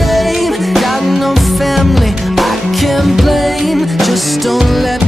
shame. Got no family I can blame. Just don't let